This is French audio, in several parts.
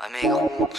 Ah mais gros, pff,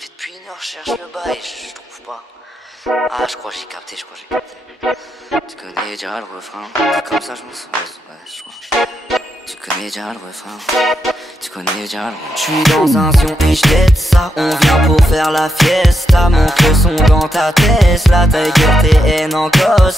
ça depuis une heure, je cherche le bail, je, je trouve pas. Ah, je crois j'ai capté, je crois j'ai capté. Tu connais déjà le refrain, comme ça je me sens. Ouais. Tu connais déjà le refrain? Tu connais déjà le refrain? Je suis dans un sion et je ça. On vient pour faire la fiesta. Monte le son dans ta Tesla. Tiger TN en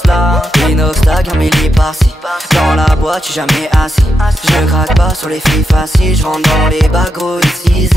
là. Inox tag, un milli par-ci. Dans la boîte, tu jamais assis. Je craque pas sur les filles faciles. Je rentre dans les bagos easy.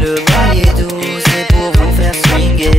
Le bail doux, c'est pour vous faire swinguer.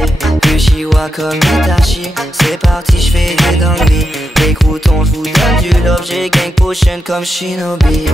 Le chihuahua comme Itachi, c'est parti, j'fais des dingueries. Les croutons, j'vous donne du love, j'ai gang potion comme Shinobi.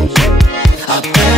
Appelle-moi.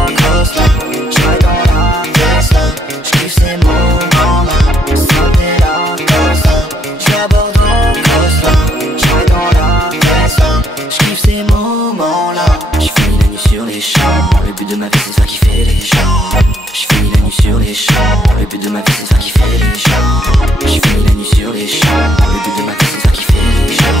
de ma vie c'est faire kiffer les gens. J'ai fini la nuit sur les champs. Le but de ma vie c'est de faire kiffer les gens. J'ai fini la nuit sur les champs. Le but de ma vie c'est de faire kiffer les gens.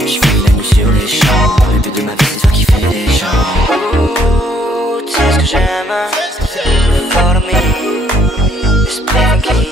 J'ai fini la nuit sur les champs. Le but de ma vie c'est de faire kiffer les gens. Oh, Tu sais ce que j'aime hein? For me. Esprit funky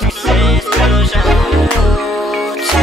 Tu sais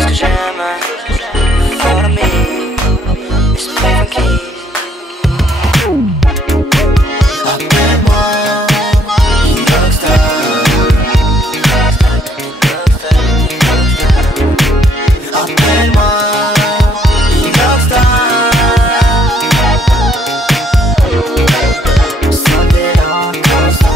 ce que j'aime hein?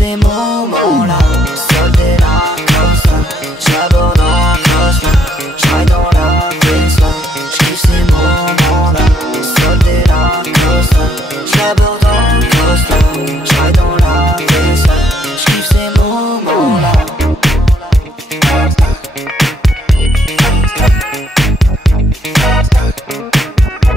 hacemos